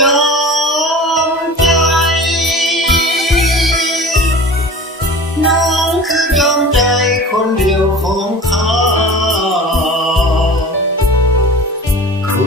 จมใจ น้องคือจมใจคนเดียวของขาคื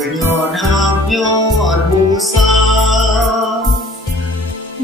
อยอดหาบยอดบูชา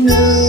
เนื้อ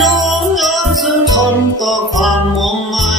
น้องยอมสู้ทนต่อความมองไม่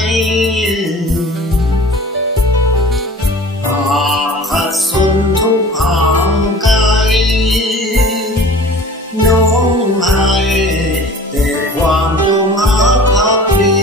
หากขัดสนทุกห่างไกลน้องให้แต่ความจงหาพักดี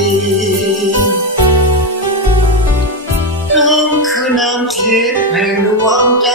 น้องคือน้ำทิพย์แห่งดวงใจ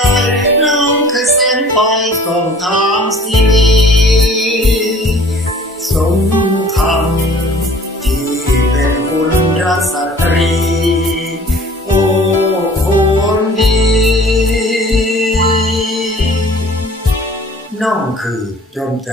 น้องคือแสงไฟส่องทางสี มคำที่เป็นคุณรัสตรี โอ้คนดี น้องคือจอมใจ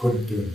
คนจน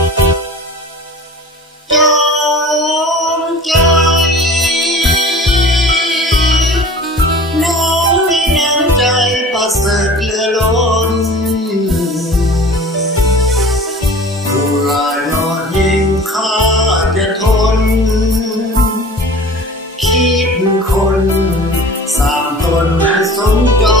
คนสร้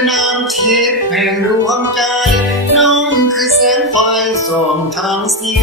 คือน้ำทิพย์แห่งดวงใจ น้องคือแสงไฟส่องทางสี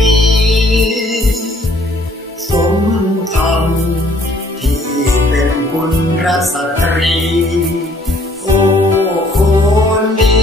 สมธรรมที่เป็นกุลรัสตรี โอ้คนดี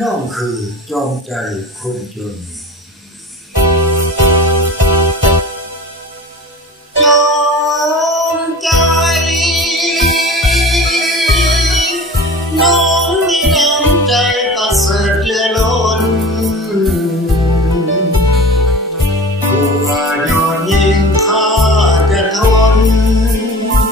น้องคือจอมใจคนจน